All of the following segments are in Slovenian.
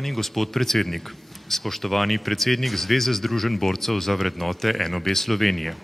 Spoštovani gospod predsednik, spoštovani predsednik Zveze združen borcev za vrednote NOB Slovenije,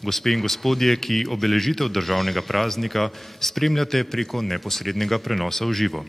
gospe in gospodje, ki obeležitev državnega praznika spremljate preko neposrednega prenosa v živo.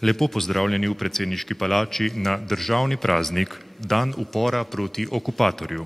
Lepo pozdravljeni v predsedniški palači na državni praznik, dan upora proti okupatorju.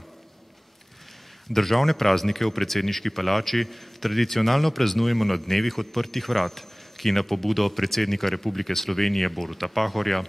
Državne praznike v predsedniški palači tradicionalno praznujemo na dnevih odprtih vrat, ki na pobudo predsednika Republike Slovenije Boruta Pahorja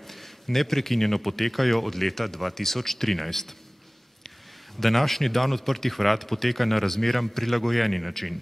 neprekinjeno potekajo od leta 2013. Današnji dan odprtih vrat poteka na razmeram prilagojeni način.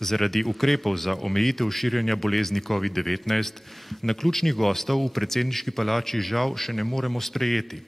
Zaradi ukrepov za omejitev širjenja bolezni COVID-19 na ključnih gostov v predsedniški palači žal še ne moremo sprejeti,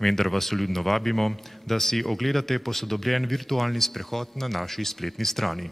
vendar vas ljudno vabimo, da si ogledate posodobljen virtualni sprehod na naši spletni strani.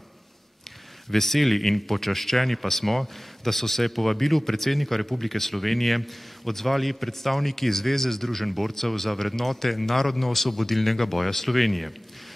Veseli in počaščeni pa smo, da so se povabilu predsednika Republike Slovenije odzvali predstavniki Zveze združen borcev za vrednote narodno-osvobodilnega boja Slovenije,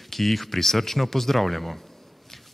ki jih prisrčno pozdravljamo.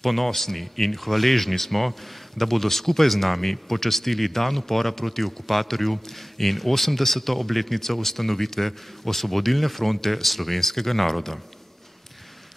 Ponosni in hvaležni smo, da bodo skupaj z nami počastili dan upora proti okupatorju in 80. obletnico ustanovitve Osvobodilne fronte slovenskega naroda.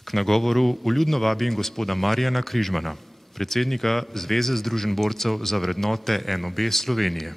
K nagovoru uljudno vabim gospoda Marjana Križmana, predsednika Zveze združen borcev za vrednote NOB Slovenije.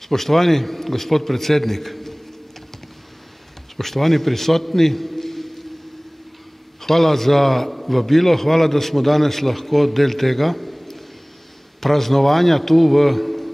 Spoštovani gospod predsednik, spoštovani prisotni, hvala za vabilo, hvala, da smo danes lahko del tega praznovanja tu v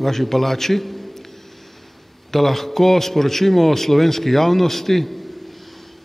vaši palači, da lahko sporočimo slovenski javnosti,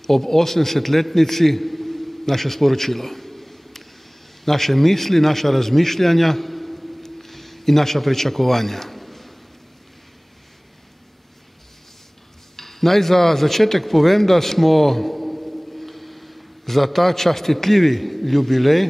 ob osemdesetletnici naše sporočilo, naše misli, naša razmišljanja in naša pričakovanja. Naj za začetek povem, da smo za ta častitljivi jubilej,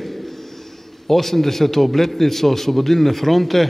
osemdeseto obletnico Osvobodilne fronte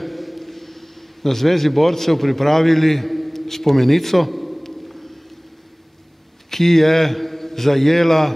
na Zvezi borcev pripravili spomenico, ki je zajela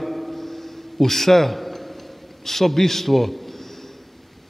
vse, vse bistvo,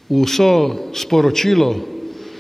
vse sporočilo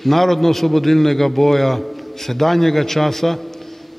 narodno-osvobodilnega boja sedanjega časa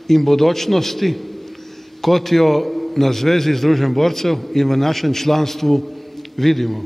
in bodočnosti, kot jo na Zvezi združenj borcev in v našem članstvu vidimo.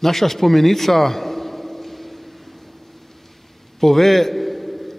Naša spomenica pove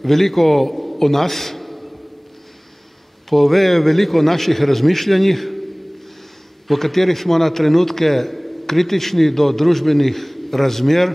veliko o nas, pove veliko o naših razmišljanjih, v katerih smo na trenutke kritični do družbenih razmer,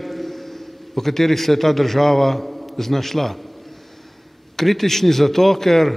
v katerih se je ta država znašla. Kritični zato, ker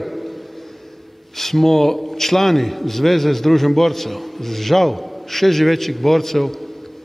smo člani Zveze združenj borcev, žal še živečih borcev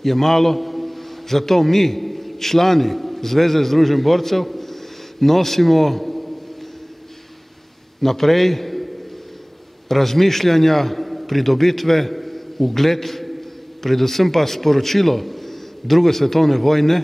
je malo, zato mi, člani Zveze združenj borcev, nosimo naprej razmišljanja, pridobitve, ugled, predvsem pa sporočilo druge svetovne vojne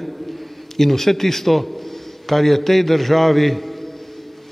in vse tisto, kar je tej državi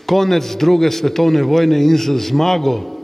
konec druge svetovne vojne in z zmago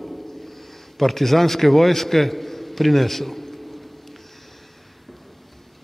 partizanske vojske prinesel.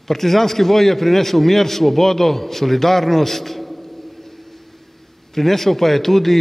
Partizanski boj je prinesel mir, svobodo, solidarnost, prinesel pa je tudi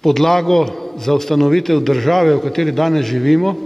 podlago za ustanovitev države, v kateri danes živimo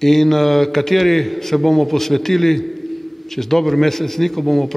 in kateri se bomo posvetili čez dober mesec dni, ko bomo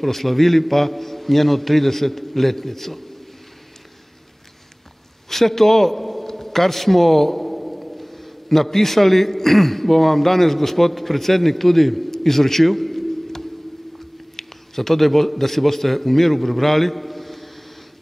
proslavili pa njeno tridesetletnico. Vse to, kar smo napisali, bom vam danes, gospod predsednik, tudi izročil, zato da da si boste v miru prebrali,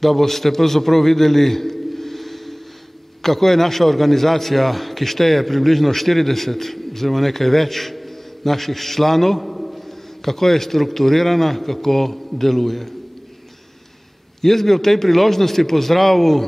da boste pravzaprav videli, kako je naša organizacija, ki šteje približno štirideset oziroma nekaj več naših članov, kako je strukturirana, kako deluje. Jaz bi ob tej priložnosti pozdravil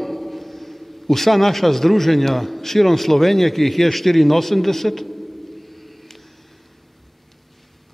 vsa naša združenja širom Slovenije, ki jih je štiriinosemdeset,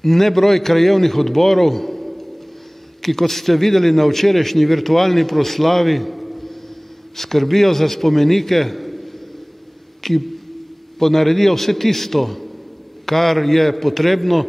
nebroj krajevnih odborov, ki, kot ste videli na včerajšnji virtualni proslavi, skrbijo za spomenike, ki ponaredijo vse tisto, kar je potrebno,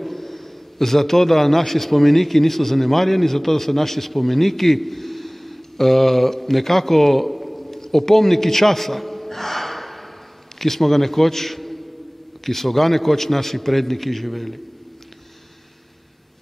zato da naši spomeniki niso zanemarjeni, zato da so naši spomeniki uh, nekako opomniki časa, ki smo ga nekoč, ki so ga nekoč naši predniki živeli.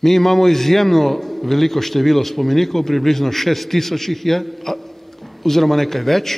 Mi imamo izjemno veliko število spomenikov, približno šest tisoč jih je, oziroma nekaj več.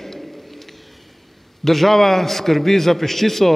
Država skrbi za peščico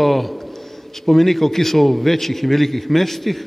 spomenikov, ki so v večjih in velikih mestih,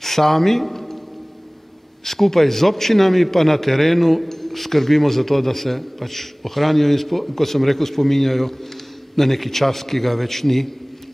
sami, skupaj z občinami pa na terenu skrbimo za to, da se pač ohranijo in, kot sem rekel, spominjajo na neki čas, ki ga več ni,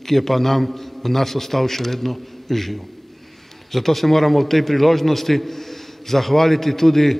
ki je pa nam v nas ostal še vedno živ. Zato se moramo v tej priložnosti zahvaliti tudi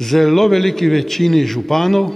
zelo veliki večini županov,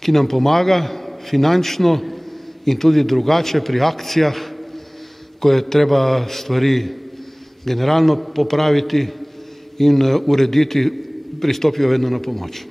ki nam pomaga finančno in tudi drugače pri akcijah, ko je treba stvari generalno popraviti in eh, urediti, pristopijo vedno na pomoč.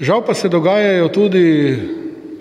Žal pa se dogajajo tudi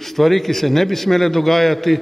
stvari, ki se ne bi smele dogajati,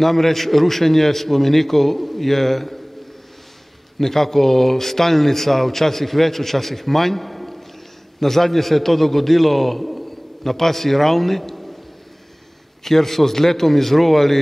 Namreč rušenje spomenikov je nekako stalnica, včasih več, včasih manj. Na zadnje se je to dogodilo na pasi ravni, kjer so z letom izruvali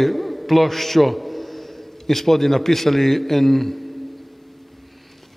ploščo in spodaj napisali en,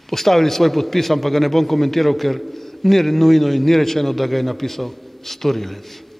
postavili svoj podpis, ampak ga ne bom komentiral, ker ni nujno in ni rečeno, da ga je napisal storilec.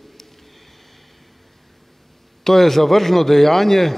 To je zavržno dejanje.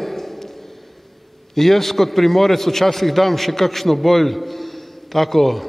Jaz kot primorec včasih dam še kakšno bolj tako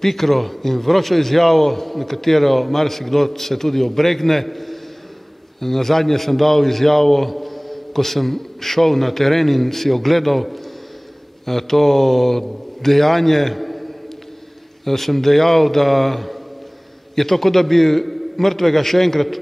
pikro in vročo izjavo, na katero marsikdo se tudi obregne. Na zadnje sem dal izjavo, ko sem šel na teren in si ogledal to dejanje, sem dejal, da je to, kot da bi mrtvega še enkrat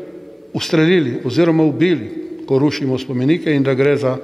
ustrelili oziroma ubili ko rušimo spomenike in da gre za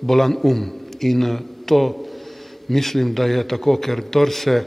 bolan um. In eh, to mislim, da je tako, ker tor se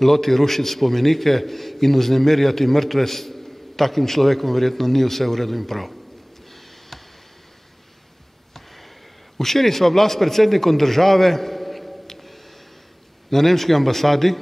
loti rušiti spomenike in vznemirjati mrtve s takim človekom verjetno ni vse v redu in prav. Včeraj sva bila s predsednikom države na nemški ambasadi,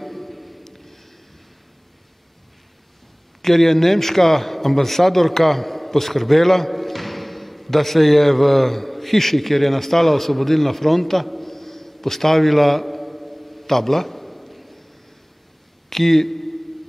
ker je nemška ambasadorka poskrbela, da se je v hiši, kjer je nastala osvobodilna fronta, postavila tabla, ki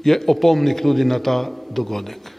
je opomnik tudi na ta dogodek.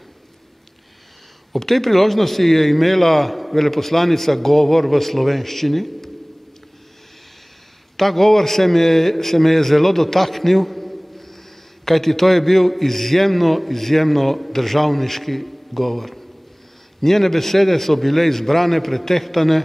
Ob tej priložnosti je imela veleposlanica govor v slovenščini. Ta govor se me, se me je zelo dotaknil, kajti to je bil izjemno, izjemno državniški govor. Njene besede so bile izbrane, pretehtane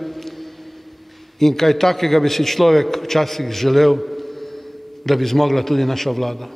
in kaj takega bi si človek včasih želel, da bi zmogla tudi naša vlada.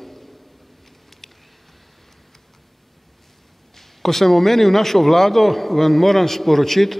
Ko sem omenil našo vlado, vam moram sporočiti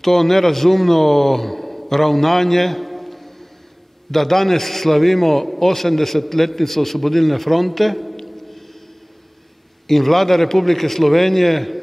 to nerazumno ravnanje, da danes slavimo 80-letnico osvobodilne fronte, in vlada Republike Slovenije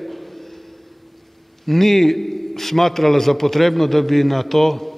ni smatrala za potrebno, da bi na to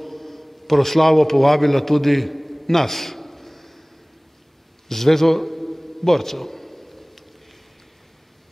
proslavo povabila tudi nas, Zvezo borcev.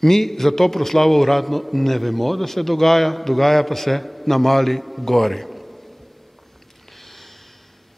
Mi za to proslavo uradno ne vemo, da se dogaja, dogaja pa se na mali gori.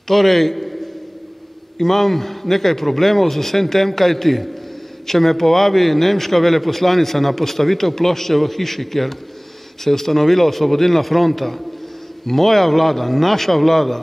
Torej, imam nekaj problemov z vsem tem, kaj ti če me povabi nemška veleposlanica na postavitev plošče v hiši, kjer se je ustanovila osvobodilna fronta, moja vlada, naša vlada,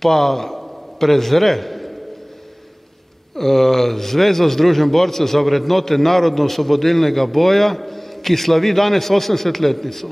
pa prezre uh, Zvezo Združen borcev za vrednote narodno-osvobodilnega boja, ki slavi danes 80-letnico.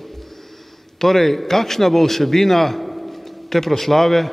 Torej, kakšna bo vsebina te proslave,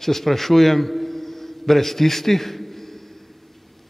se sprašujem, brez tistih,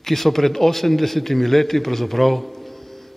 ki so pred 80 leti pravzaprav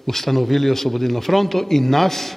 ustanovili osvobodilno fronto in nas,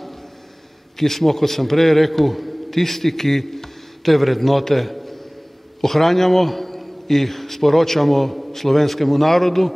ki smo, kot sem prej rekel, tisti, ki te vrednote ohranjamo, jih sporočamo slovenskemu narodu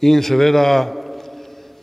in seveda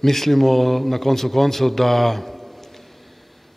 mislimo na koncu koncev, da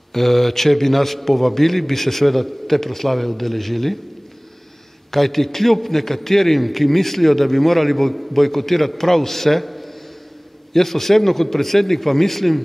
Eh, če bi nas povabili, bi se seveda te proslave udeležili, kajti kljub nekaterim, ki mislijo, da bi morali bojkotirati prav vse, jaz osebno kot predsednik pa mislim,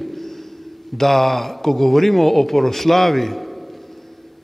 da ko govorimo o poroslavi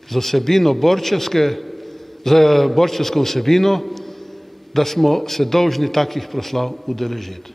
z osebino borčevske, z borčevsko vsebino, da smo se dolžni takih proslav udeležiti.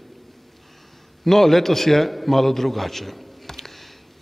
No, letos je malo drugače.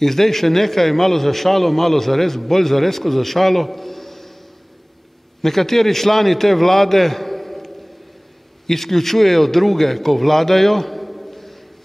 In zdaj še nekaj, malo za šalo, malo za res, bolj za res kot za šalo. Nekateri člani te vlade izključujejo druge, ko vladajo,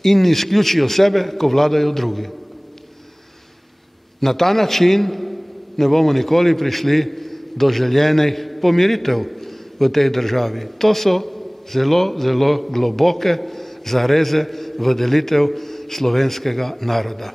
in izključijo sebe, ko vladajo drugi. Na ta način ne bomo nikoli prišli do željenih pomiritev v tej državi. To so zelo, zelo globoke zareze v delitev slovenskega naroda.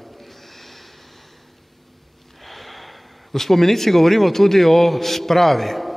V spomenici govorimo tudi o spravi,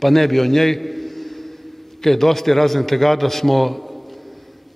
pa ne bi o njej, kaj dosti razen tega, da smo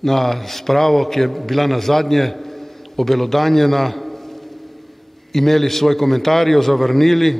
na spravo, ki je bila na zadnje obelodanjena, imeli svoj komentar, jo zavrnili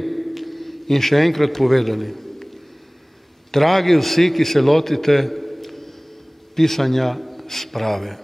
in še enkrat povedali. Dragi vsi, ki se lotite pisanja sprave.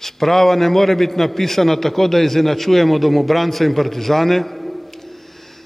Sprava ne more biti napisana tako, da izenačujemo domobrance in partizane.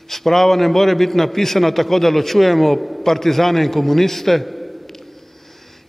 Sprava ne more biti napisana tako, da ločujemo partizane in komuniste.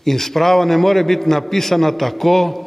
In sprava ne more biti napisana tako,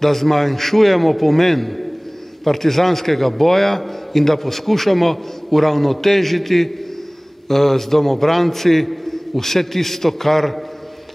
da zmanjšujemo pomen partizanskega boja in da poskušamo uravnotežiti uh, z domobranci vse tisto, kar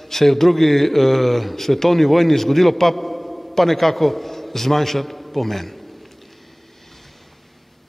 se je v drugi uh, svetovni vojni zgodilo, pa pa nekako zmanjšati pomen.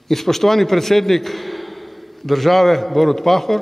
In spoštovani predsednik države Borut Pahor,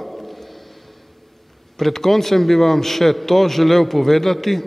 pred koncem bi vam še to želel povedati,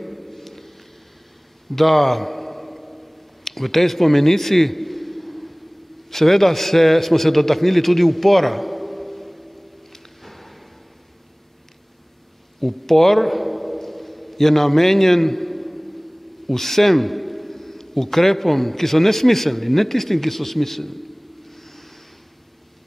da v tej spomenici seveda se, smo se dotaknili tudi upora. Upor je namenjen vsem ukrepom, ki so nesmiselni, ne tistim, ki so smiselni.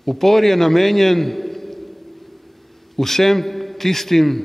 Upor je namenjen vsem tistim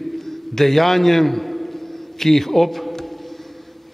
dejanjem, ki jih ob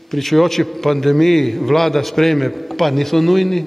pričujoči pandemiji vlada sprejme, pa niso nujni.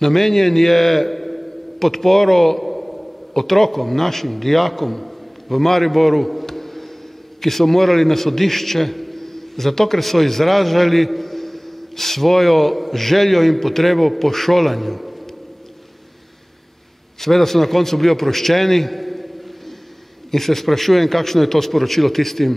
Namenjen je podporo otrokom, našim dijakom v Mariboru, ki so morali na sodišče zato ker so izražali svojo željo in potrebo po šolanju. Seveda so na koncu bili oproščeni in se sprašujem, kakšno je to sporočilo tistim,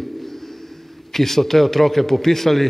ki so te otroke popisali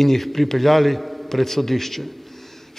in jih pripeljali pred sodišče.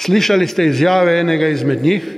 Slišali ste izjave enega izmed njih,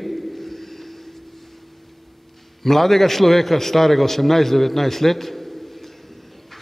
mladega človeka, starega 18-19 let,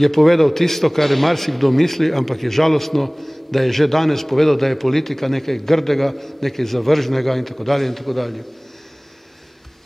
je povedal tisto, kar marsikdo misli, ampak je žalostno, da je že danes povedal, da je politika nekaj grdega, nekaj zavržnega in tako dalje in tako dalje.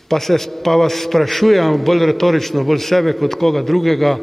Pa, se, pa vas sprašujem bolj retorično, bolj sebe kot koga drugega,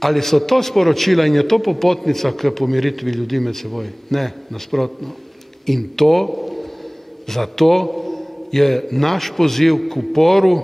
ali so to sporočila in je to popotnica k pomiritvi ljudi med seboj? Ne, nasprotno. In to, zato je naš poziv k uporu,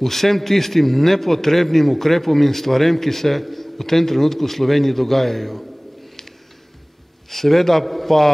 vsem tistim nepotrebnim ukrepom in stvarem, ki se v tem trenutku v Sloveniji dogajajo. Seveda pa,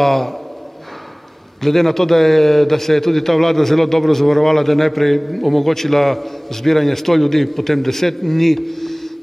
glede na to, da, je, da se je tudi ta vlada zelo dobro zavarovala, da je najprej omogočila zbiranje sto ljudi, potem deset, ni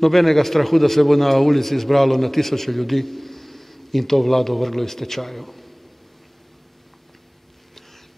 nobenega strahu, da se bo na ulici zbralo na tisoče ljudi in to vlado vrglo iz tečajev.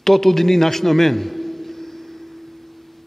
To tudi ni naš namen.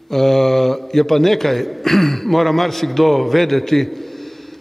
Eh, je pa nekaj, mora marsikdo vedeti,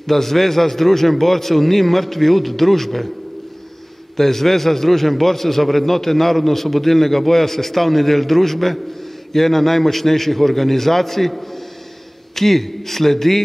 da Zveza združen borcev ni mrtvi ud družbe, da je Zveza združen borcev za vrednote narodno-osvobodilnega boja sestavni del družbe, je ena najmočnejših organizacij, ki sledi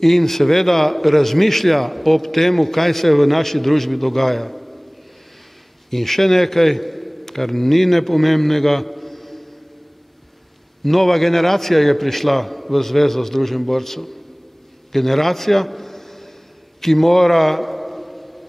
in seveda razmišlja ob temu, kaj se v naši družbi dogaja. In še nekaj, kar ni nepomembnega, Nova generacija je prišla v Zvezo Združen borcev. Generacija, ki mora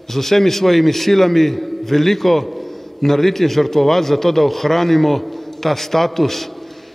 z vsemi svojimi silami veliko narediti in žrtvovati za to, da ohranimo ta status,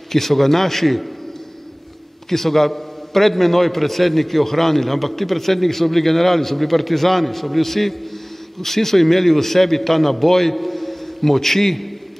ki so ga naši, ki so ga pred menoj predsedniki ohranili, ampak ti predsedniki so bili generali, so bili partizani, so bili vsi, vsi so imeli v sebi ta naboj moči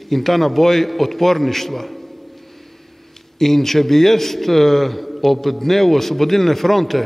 in ta naboj odporništva. In če bi jaz eh, ob dnevu osvobodilne fronte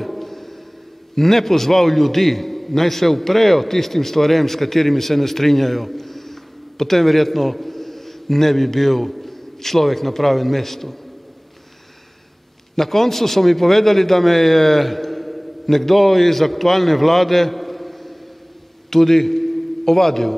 ne pozval ljudi, naj se uprejo tistim stvarem, s katerimi se ne strinjajo, potem verjetno ne bi bil človek na pravem mestu. Na koncu so mi povedali, da me je nekdo iz aktualne vlade tudi ovadil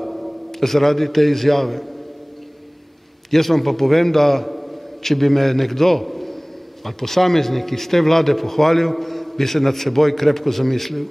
zaradi te izjave. Jaz vam pa povem, da če bi me nekdo ali posameznik iz te vlade pohvalil, bi se nad seboj krepko zamislil.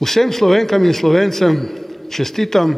Vsem slovenkam in slovencem čestitam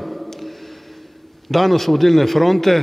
dan osvobodilne fronte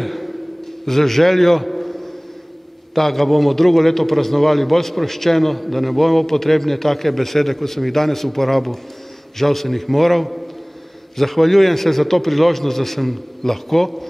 z željo, da ga bomo drugo leto praznovali bolj sproščeno, da ne bomo potrebne take besede, kot sem jih danes uporabil, žal sem jih moral. Zahvaljujem se za to priložnost, da sem lahko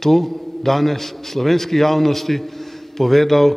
tu danes slovenski javnosti povedal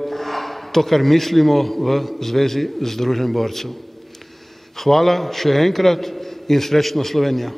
to, kar mislimo v Zvezi Združen borcev. Hvala še enkrat in srečno Slovenija.